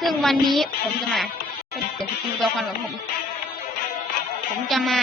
ซึ่งวันนี้ผมจะมาเป็นเด็กดูตัวละครของผม ผมจะมา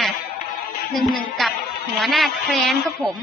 หนึ่งหนึ่งกับหัวหน้าแคลนครับผม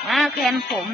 หัวหน้าแคลนผม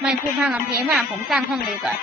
ไม่พูดพร่ำทำเพลงว่าผมสร้างห้องเลยก่อน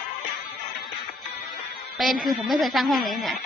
ประเด็นคือผมไม่เคยสร้างห้องเลยเนี่ย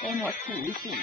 เป็นหมดสีสี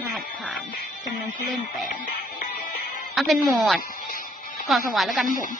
รหัสฐานจำนวนผู้เล่นแปดเอาเป็นหมดก่อนสวรรค์แล้วกันผม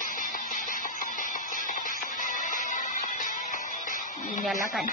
ยืนยันแล้วกัน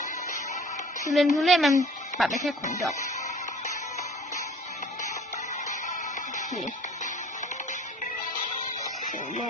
คือเล่นผู้เล่นมันปรับได้แค่ขนดอกโอเคโซโล่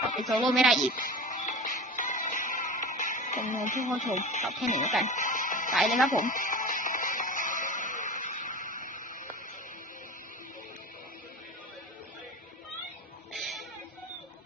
ปรับเป็นโซโล่ไม่ได้อีกจำนวนผู้เข้าชมปรับแค่หนึ่งแล้วกันไปเลยครับผม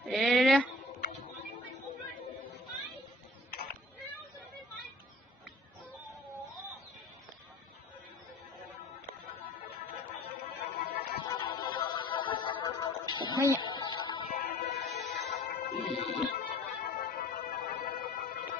เดี๋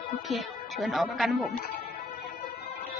โอเคเชิญออกกันผม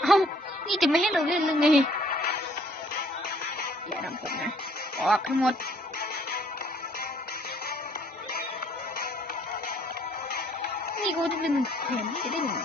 เอ้า นี่จะไม่ให้เราเล่นหรือไงอย่าทำผมนะ ออกทั้งหมดนี่กูจะเป็นแผนที่จะได้หนึ่ง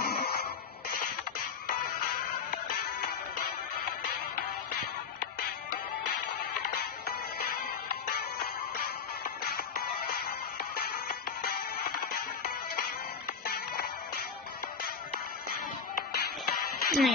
นี่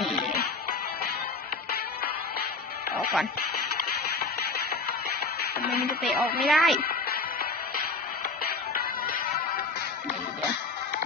ออกก่อนทำไมมันจะเตะออกไม่ได้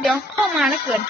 เดี๋ยวเข้ามาแล้วเกิน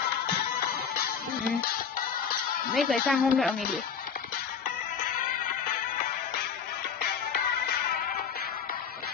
ไม่เคยสร้างห้องด้วยเอาไงดี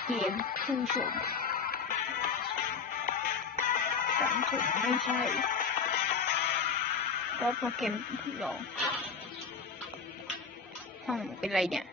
เกมผู้ชมการชมไม่ใช่ ก็โปรแกรมที่ลอห้องเป็นไรเนี่ย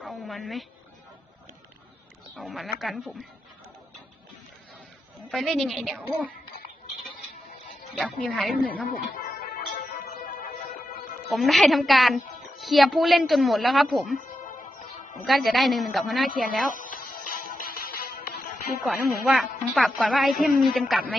เอามันไหม เอามันแล้วกันผม ไปเล่นยังไงเดี๋ยวเดี๋ยวมีปัญหาเรื่องหนึ่งครับผม ผมได้ทำการเคลียร์ผู้เล่นจนหมดแล้วครับผม ผมก็จะได้หนึ่งหนึ่งกับหัวหน้าเคลียร์แล้วดูก่อนนะผมว่าผมปรับก่อนว่าไอเทมมีจำกัดไหม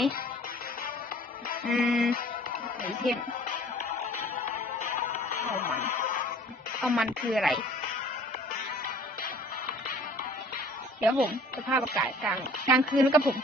อืมไอเทมเอามันเอามันคืออะไร เดี๋ยวผมสภาพอากาศกลางกลางคืนแล้วกับผม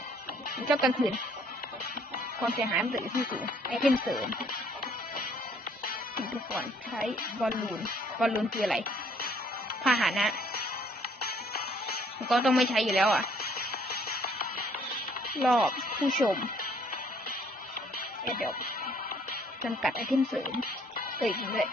ผมชอบกลางคืนความเสียหายมันจะอยู่ที่สูงไอเทมเสริมทุกคนใช้บอลลูนบอลลูนคืออะไรพาหนะก็ต้องไม่ใช้อยู่แล้วอะ รอบผู้ชม อดเดี๋ยวจำกัดไอเทมเสริมเอ้ยจริงด้วย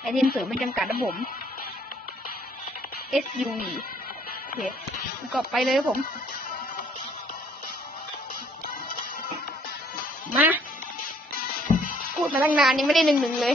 ไอเทมเสริมมันจำกัดนะผม SUV โอเคก็ไปเลยครับผม มา พูดมาตั้งนานยังไม่ได้หนึ่งหนึ่งเลย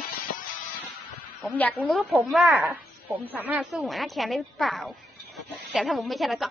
ผมอยากรู้ผมว่า ผมสามารถสู้หัวหน้าแคนได้หรือเปล่า แต่ถ้าผมไม่ใช่แล้วก็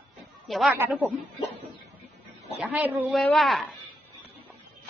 อย่าว่ากันนะผม อยากให้รู้ไว้ว่า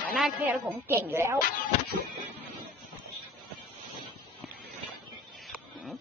หัวหน้าแคนผมเก่งอยู่แล้ว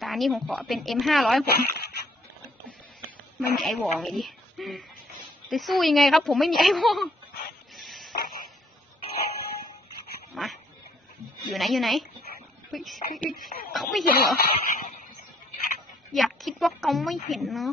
ตานี้ผมขอเป็น M ห้าร้อยผมไม่มีไอวอลไงดิจะสู้ยังไงครับ ผมไม่มีไอวอลมาอยู่ไหนอยู่ไหนเขาไม่เห็นเหรอ อยากคิดว่าเขาไม่เห็นเนาะ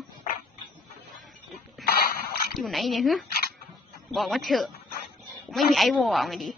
อยู่ไหนเนี่ยฮึบอกว่าเถอะ ไม่มีไอวอลไงดิ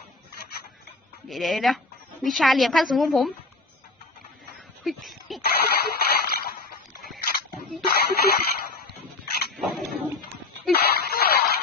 เดี๋ยวเดี๋ยวเดี๋ยววิชาเหลี่ยมขั้นสูงของผม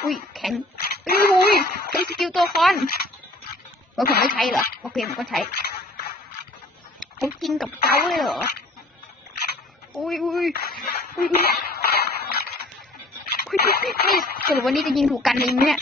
อุ้ยแข็งอุ้ยอุ้ยใช้สกิลตัวคอนว่าผมไม่ใช้เหรอโอเคผมก็ใช้ผมกินกับเกาเลยเหรออุ้ยอุ้ยอุ้ยอุ้ยอุ้ยอุ้ยอุ้ยสรุปวันนี้จะยิงถูกกันเลยไหมเนี่ย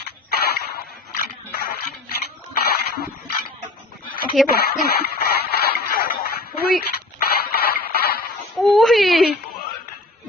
โอเคผมยิงอุ้ยอุ้ย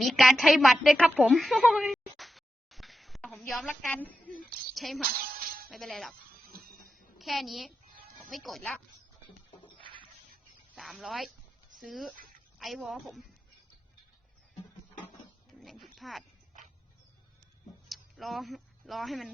มีการการใช้หมัดด้วยครับผม ผมยอมละกัน ใช้หมัด ไม่เป็นไรหรอก แค่นี้ ผมไม่กดแล้วสามร้อยซื้อไอวอลผมตำแหน่งผิดพลาด รอ รอให้มัน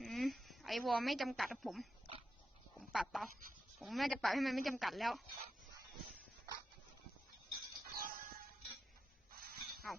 อืม ไอวอลไม่จำกัดผม ผมปรับเปล่าผมน่าจะปรับให้มันไม่จำกัดแล้วเอา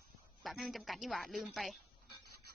ปรับให้มันจำกัดดีกว่า ลืมไป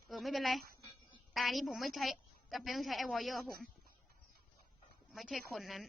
เออไม่เป็นไรตานี้ผมไม่ใช้จำเป็นต้องใช้ไอวอลเยอะครับผม ไม่ใช่คนนั้น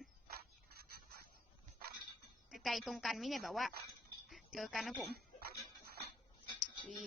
แต่ใจตรงกันไม่เนี่ยแบบว่า เจอกันนะผมอี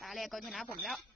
ตาแรกก็ชนะผมแล้ว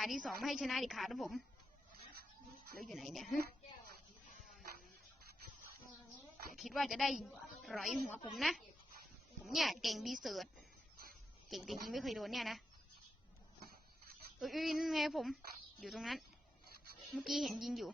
าที่สองไม่ให้ชนะดิขาดนะผม แล้วอยู่ไหนเนี่ยอย่าคิดว่าจะได้ร้อยหัวผมนะ ผมเนี่ยเก่งดีเซิร์ตเก่งจริงๆไม่เคยโดนเนี่ยนะอ้ยเอ้ยนั่นไงผม อยู่ตรงนั้น เมื่อกี้เห็นยิงอยู่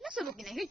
แล้วสรุปอยู่ไหนเฮ้ย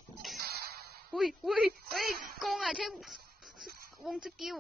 อุ้ยอุ้ยเฮ้ยโกงอะใช่วงสกิล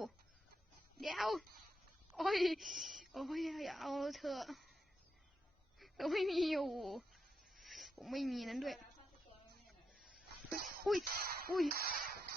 เดี๋ยว โอ้ย โอ้ยอย่าเอาเถอะเราไม่มีอยู่ผมไม่มีนั้นด้วย อุ้ยอุ้ย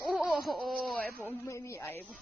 โอ้โหผมไม่มีไอ้ผม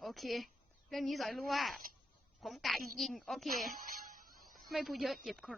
โอเค เรื่องนี้สอนรู้ว่า ผมกะจริง โอเค ไม่พูดเยอะเจ็บคอ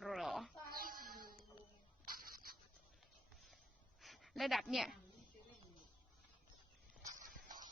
ระดับเนี่ย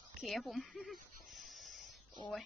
โอเคผม โอ้ย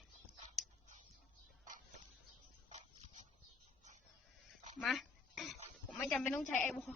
มา ผมไม่จำเป็นต้องใช้ไอ้วอล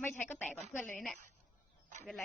ไม่ใช้ก็แตกก่อนเพื่อนเลยเนี่ยเป็นไร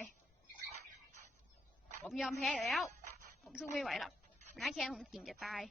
ผมยอมแพ้แล้ว ผมสู้ไม่ไหวหรอกหน้าแค่ผมกิ่งจะตาย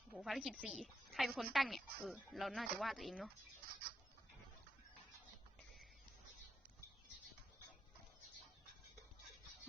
โอ้โหภารกิจสี่ใครเป็นคนตั้งเนี่ย เออ เราน่าจะว่าตัวเองเนาะ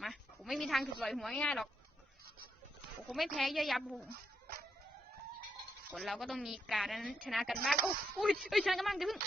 มา ผมไม่มีทางถูกลอยหัวง่ายๆหรอก ผมไม่แพ้เยอะยับผม คนเราก็ต้องมีการนั้นชนะกันบ้างโอ้อุ้ยเอ้ยชนะกันบ้างเดี๋ยวเพิ่ง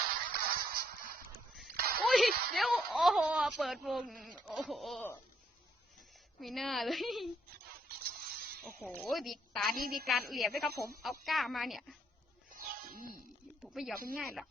อุ้ยเดี๋ยวโอ้โหเปิดวงโอ้โหไม่น่าเลย โอ้โหดีตาดีดีการเหลี่ยมด้วยครับผม เอาก้ามาเนี่ยอีผมไม่ยอมเป็นง่ายหรอก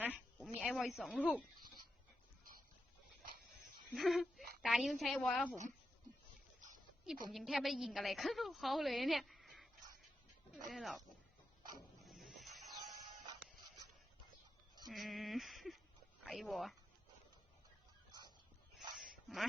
นะผมมีไอวอยสองลูก ตานี้ต้องใช้วอยครับผม นี่ผมยังแทบไม่ได้ยิงอะไรเขาเลยเนี่ยไม่ได้หรอกอืมไอวอมา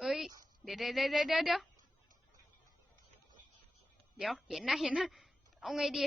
เอ้ยเดี๋ยวเดี๋ยวเดี๋ยวเดี๋ยวเดี๋ยวเดี๋ยวเดี๋ยว เห็นนะ เห็นนะ เอาไงดี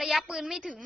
ระยะปืนไม่ถึง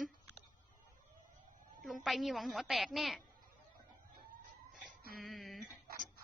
ลงไปมีหวังหัวแตกแน่อืม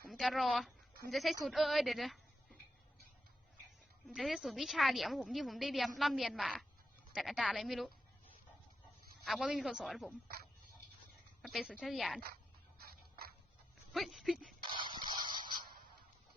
ผมจะรอ ผมจะใช้สูตรเออเดี๋ยวเดี๋ยวผมจะใช้สูตรวิชาเหลี่ยมผมที่ผมได้เรียนร่ำเรียนมาจากอาจารย์อะไรไม่รู้เอาว่าไม่มีคนสอนผม มันเป็นสัญชาตญาณเฮ้ยเฮ้ย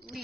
อุ้ย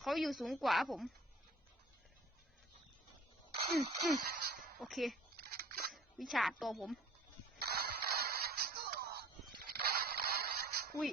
เขาอยู่สูงกว่าผมอืมอืมโอเค วิชาตัวผม อุ้ย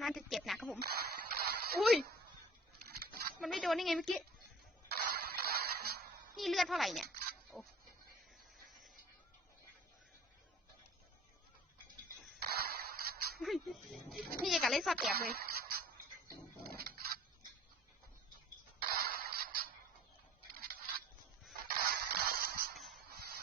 น่าจะเจ็บหนักครับผม อุ้ย มันไม่โดนได้ไงเมื่อกี้ นี่เลือดเท่าไหร่เนี่ยโอ้อุ๊ยนี่จะกับเล่นซอดแอบเลย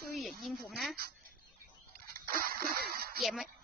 อุ้ยอย่ายิงผมนะ เก็บไหมอุ้ย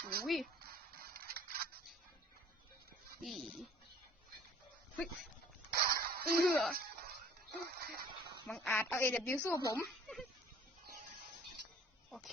โอ้โหยอีเฮ้ยเออมังอาจเอาเอเดบิวสู้ผม โอเค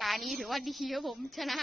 ตานี้ถือว่าดีครับผมชนะ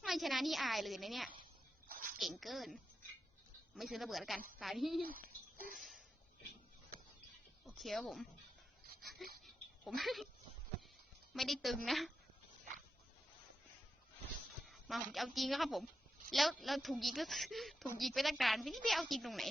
ไม่ชนะนี่อายเลยนะเนี่ย เก่งเกิน ไม่ซื้อระเบิดแล้วกัน ตานี้ โอเคครับผม ผม ไม่ได้ตึงนะ มาผมจะเอาจริงแล้วครับผม แล้วแล้วถูกยิงก็ถูกยิงไปตั้งนานไม่ได้เอาจริงตรงไหน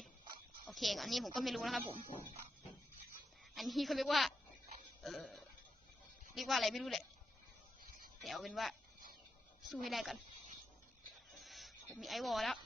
โอเคอันนี้ผมก็ไม่รู้นะครับผม อันนี้เขาเรียกว่า เออเรียกว่าอะไรไม่รู้แหละแต่เอาเป็นว่า สู้ให้ได้ก่อนผมมีไอวอลแล้ว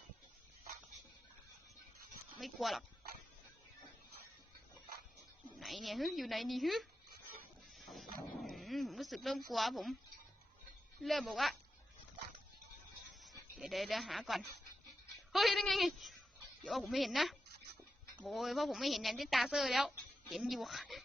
ไม่กลัวหรอกอยู่ไหนเนี่ยฮึอยู่ไหนนี่ฮึอืมผมรู้สึกเริ่มกลัวผม เริ่มบอกว่า เดี๋ยวเดี๋ยวหาก่อน เฮ้ยยังไงไงเดี๋ยวผมไม่เห็นนะโอ้ยเพราะผมไม่เห็นแนนที่ตาเซอร์แล้ว เห็นอยู่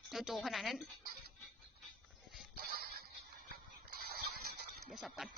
โจโจขนาดนั้น เดี๋ยวสับก่อน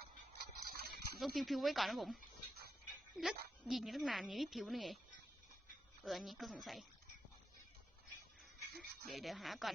ต้องพิวๆไว้ก่อนนะผม แล้วยิงอยู่ตั้งนานนี่ไม่ผิวนี่ไงเอออันนี้ก็สงสัย เดี๋ยวเดี๋ยวหาก่อน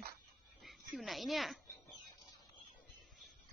อยู่ไหนเนี่ย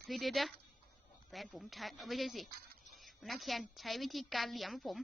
เฮ้ยเดี๋ยวเดี๋ยวแฟนผมใช้เออไม่ใช่สิ นักแคนใช้วิธีการเหลี่ยมผม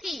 ที่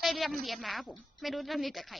ได้เรียนเรียนมาครับผม ไม่รู้เรื่องนี้จากใคร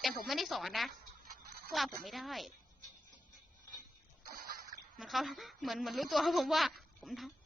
แต่ผมไม่ได้สอนนะว่าผมไม่ได้มันเขาเหมือนเหมือนรู้ตัวครับผมว่า ผมทำ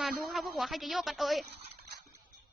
มาดูครับว่าหัวใครจะโยกกันเอ้ย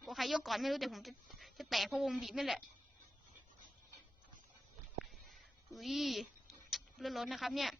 หัวใครโยกก่อนไม่รู้แต่ผมจะจะแตกเพราะวงบีบนี่แหละอุ้ยเลือดล้นนะครับเนี่ย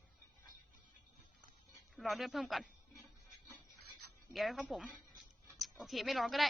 รอเลือดเพิ่มก่อน เดี๋ยวครับผม โอเคไม่รอก็ได้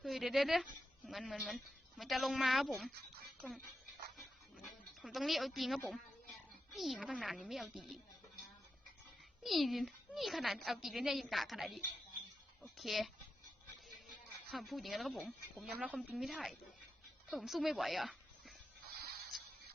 เฮ้ยเดี๋ยวเดี๋ยวเดี๋ยวเหมือนเหมือนเหมือนมันจะลงมาครับผม ผมต้องรีบเอาจริงครับผม นี่มาตั้งนานยังไม่เอาจริงนี่นี่ขนาดเอาจริงแล้วเนี่ยยังกากขนาดนี้ โอเคคำพูดอย่างนั้นแล้วครับผม ผมยอมรับความจริงไม่ได้ถ้าผมสู้ไม่ไหวอะ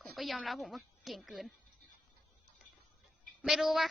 ผมก็ยอมรับผมว่าเก่งเกิน ไม่รู้ว่า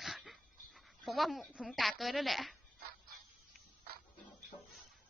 ผมว่าผมกากเกินแล้วแหละ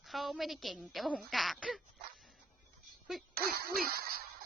เขาไม่ได้เก่ง แต่ว่าผมกากอุ้ยอุ้ยอุ้ย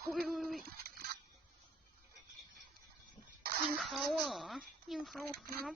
อุ้ยอุ้ยอุ้ยยิงเขาเหรอยิงเขาครับ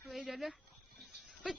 เฮ้ยเดี๋ยวเดี๋ยวเฮ้ย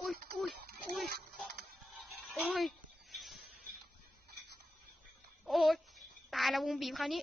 อุ้ยอุ้ยอุ้ยโอ้ยโอ้ยตายแล้ววงบีบคราวนี้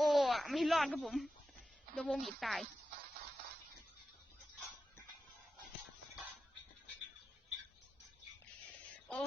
โอ้ไม่รอดครับผมโดนวงบีบตายโอ้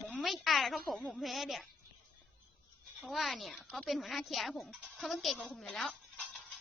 ผมไม่อายครับผมผมแพ้เนี่ยเพราะว่าเนี่ยเขาเป็นหัวหน้าแคร์ผมเขาต้องเก่งกว่าผมอยู่แล้ว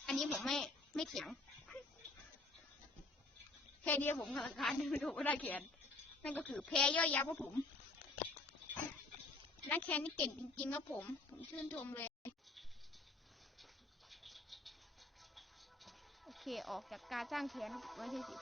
อันนี้ผมไม่ไม่เถียงแค่นี้ผมทานที่ถูหัวหน้าแคร์นั่นก็คือแพ้ย่อยยับครับผมหัวหน้าแคร์นี่เก่งจริงๆครับผม ผมชื่นชมเลย โอ เคออกจากการสร้างแขนไว้ใช่สิ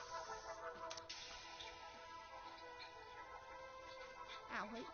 อ้าวเฮ้ย